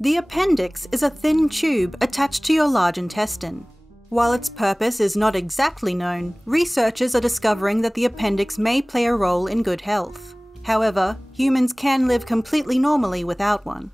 The appendix is a thin tube attached to your large intestine. While its purpose is not exactly known, researchers are discovering that the appendix may play a role in good health. However, humans can live completely normally without one.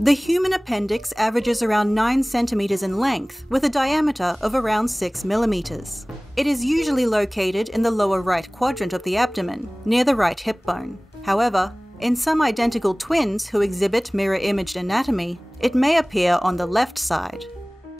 The human appendix averages around 9 centimeters in length with a diameter of around 6 millimeters. It is usually located in the lower right quadrant of the abdomen, near the right hip bone. However, in some identical twins who exhibit mirror-imaged anatomy, it may appear on the left side.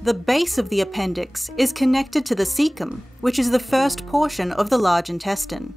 The base of the appendix is connected to the cecum, which is the first portion of the large intestine.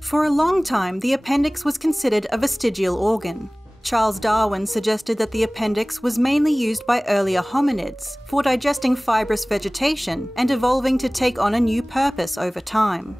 For a long time, the appendix was considered a vestigial organ, Charles Darwin suggested that the appendix was mainly used by earlier hominids for digesting fibrous vegetation and evolving to take on a new purpose over time.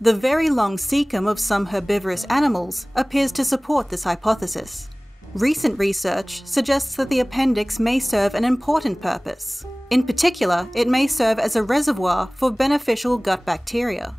The very long cecum of some herbivorous animals appears to support this hypothesis. Recent research suggests that the appendix may serve an important purpose. In particular, it may serve as a reservoir for beneficial gut bacteria.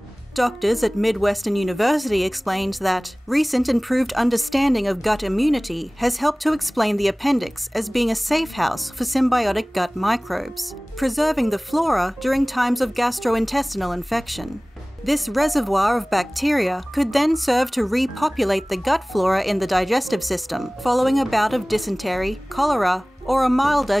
Doctors at Midwestern University explained that recent improved understanding of gut immunity has helped to explain the appendix as being a safe house for symbiotic gut microbes, preserving the flora during times of gastrointestinal infection. This reservoir of bacteria could then serve to repopulate the gut flora in the digestive system following a bout of dysentery, cholera, or a milder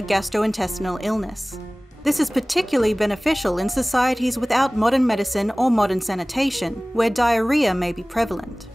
gastrointestinal illness. This is particularly beneficial in societies without modern medicine or modern sanitation, where diarrhea may be prevalent.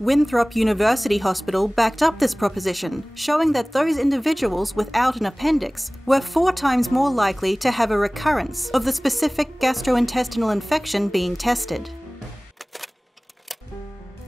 Winthrop University Hospital backed up this proposition, showing that those individuals without an appendix were four times more likely to have a recurrence of the specific gastrointestinal infection being tested.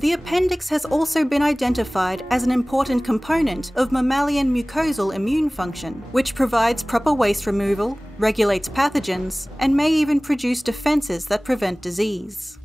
The appendix has also been identified as an important component of mammalian mucosal immune function, which provides proper waste removal, regulates pathogens, and may even produce defences that prevent disease.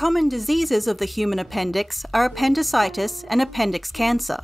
Common diseases of the human appendix are appendicitis and appendix cancer.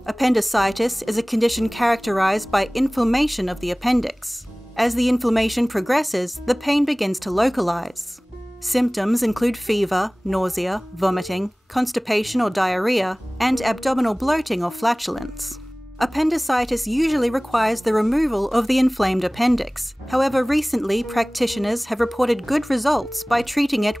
Appendicitis is a condition characterized by inflammation of the appendix. As the inflammation progresses, the pain begins to localize. Symptoms include fever, nausea, vomiting, constipation or diarrhea, and abdominal bloating or flatulence. Appendicitis usually requires the removal of the inflamed appendix. However, recently practitioners have reported good results by treating it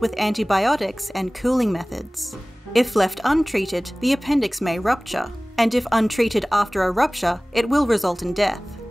with antibiotics and cooling methods. If left untreated, the appendix may rupture, and if untreated after a rupture, it will result in death.